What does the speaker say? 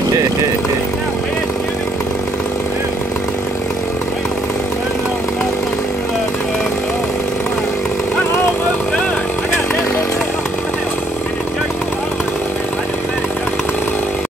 hey, hey, hey.